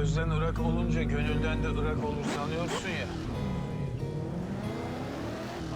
Gözden ırak olunca gönülden de ırak olur sanıyorsun ya.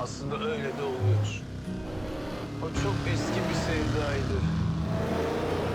Aslında öyle de oluyor. O çok eski bir sevdaydı.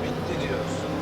Bitti diyorsun.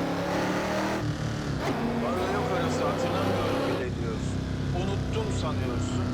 Bana yok arası hatırlamıyorum bile diyorsun. Unuttum sanıyorsun.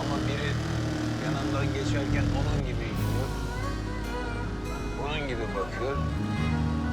Ama biri yanından geçerken onun gibi gidiyor. Onun gibi bakıyor.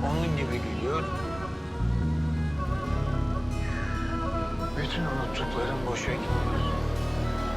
Onun gibi gülüyor. Bütün unuttuklarım boşa gidiyor.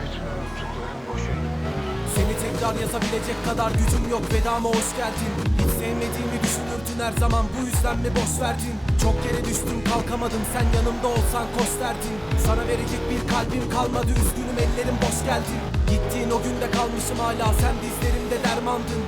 Bütün unuttuklarım boşa gidiyor. Seni tekrar yazabilecek kadar gücüm yok. Vedama hoş geldin. Hiç sevmediğimi düşünürdün her zaman. Bu yüzden mi boş verdin? Çok yere düştüm kalkamadım. Sen yanımda olsan koş derdin. Sana verecek bir kalbim kalmadı. Üzgünüm ellerim boş geldin. Gittiğin o günde kalmışım hala. Sen dizlerimde dermandın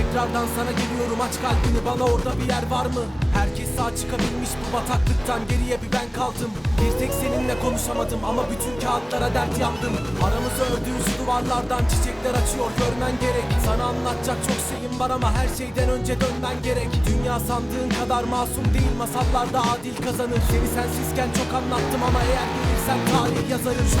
Tekrardan sana geliyorum. Aç kalbini bana orada bir yer var mı? Herkes sağ çıkabilmiş bu bataklıktan. Geriye bir ben kaldım. Bir tek seninle konuşamadım ama bütün kağıtlara dert yandım. Aramızı ördüğün şu duvarlardan çiçekler açıyor görmen gerek. Sana anlatacak çok şeyim var ama her şeyden önce dönmen gerek. Dünya sandığın kadar masum değil masallarda adil kazanır. Seni sensizken çok anlattım ama eğer gelirsen tarih yazarım Şu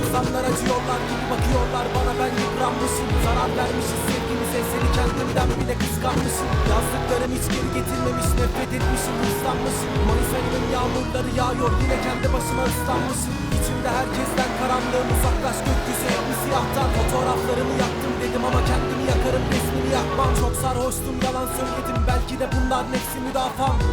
insanlar acıyorlar gibi bakıyorlar bana ben yıpranmışım. Zarar vermişiz sevgimize seni kendimden bile kıskanmışım. Yazdıklarım hiç geri getirmemiş nefret etmişim hırslanmışım. Mayıs ayının yağmurları yağıyor yine kendi başıma ıslanmışım. İçimde herkesten karanlığım uzaklaş gökyüzü hep mi siyahtan. Fotoğraflarımı yaktım dedim ama kendimi yakarım resmini yakmam. Çok sarhoştum yalan söyledim belki de bunlar nefsi müdafam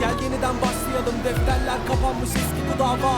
Gel yeniden başlayalım defterler kapanmış eski bu dava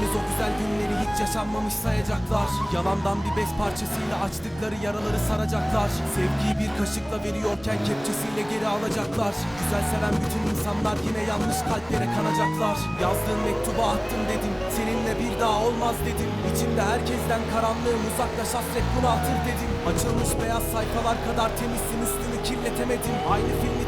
Geçirebildiğimiz o güzel günleri hiç yaşanmamış sayacaklar. Yalandan bir bez parçasıyla açtıkları yaraları saracaklar. Sevgiyi bir kaşıkla veriyorken kepçesiyle geri alacaklar. Güzel seven bütün insanlar yine yanlış kalplere kanacaklar. Yazdığın mektuba attım dedim Seninle bir daha olmaz dedim. İçimde herkesten karanlığım uzaklaş hasret bunu hatır dedim. Açılmış beyaz sayfalar kadar temizsin üstünü kirletemedim. Aynı filmi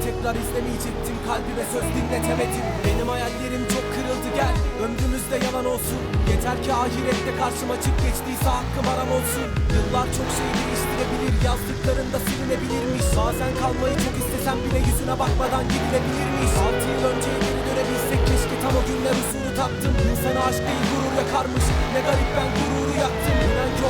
tekrar izlemeyecektim kalbime söz dinletemedim. Benim hayallerim çok kırıldı gel. Ömrümüzde yalan olsun Yeter ki ahirette karşıma çık geçtiyse hakkım aram olsun. Yıllar çok şey değiştirebilir yazdıklarında silinebilirmiş. Bazen kalmayı çok istesem bile yüzüne bakmadan gidilebilirmiş. Altı yıl önceye geri dönebilsek keşke tam o günler usulü taktım. İnsana aşk değil gurur yakarmış. Ne garip ben gururu yaktım. İnan ki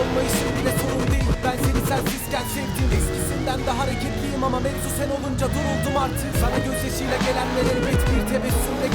olmayışın bile sorun değil. Ben seni sensizken sevdim. Eskisinden de hareketliyim ama mevzu sen olunca duruldum artık. Sana gözyaşıyla gelenler elbet bir tebessümle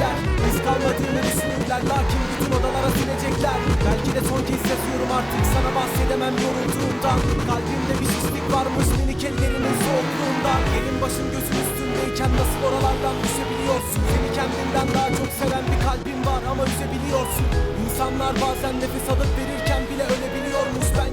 gidecekler Biz kalmadığını düşünürler. Lakin bütün odalara silecekler. Belki de son kez yazıyorum artık. Sana bahsedemem yorulduğumdan. Kalbimde bir şişlik varmış minik ellerinin soğukluğundan Elin başın gözün üstündeyken nasıl oralardan düşebiliyorsun? Seni kendinden daha çok seven bir kalbin var ama üzebiliyorsun. İnsanlar bazen nefes alıp verirken bile Ben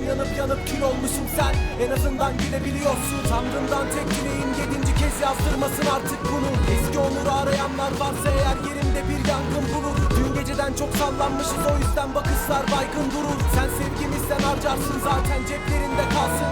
yanıp yanıp kül olmuşum sen. En azından gülebiliyorsun. Tanrımdan tek dileğim yedinci kez yazdırmasın artık bunu. Eski onuru arayanlar varsa eğer yerimde bir yangın bulur. Dün geceden çok sallanmışız o yüzden bakışlar baygın durur. Sen sevgimizden harcarsın zaten ceplerinde kalsın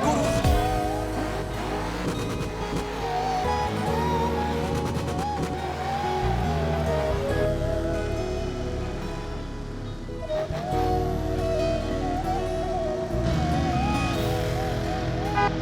Thank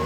you.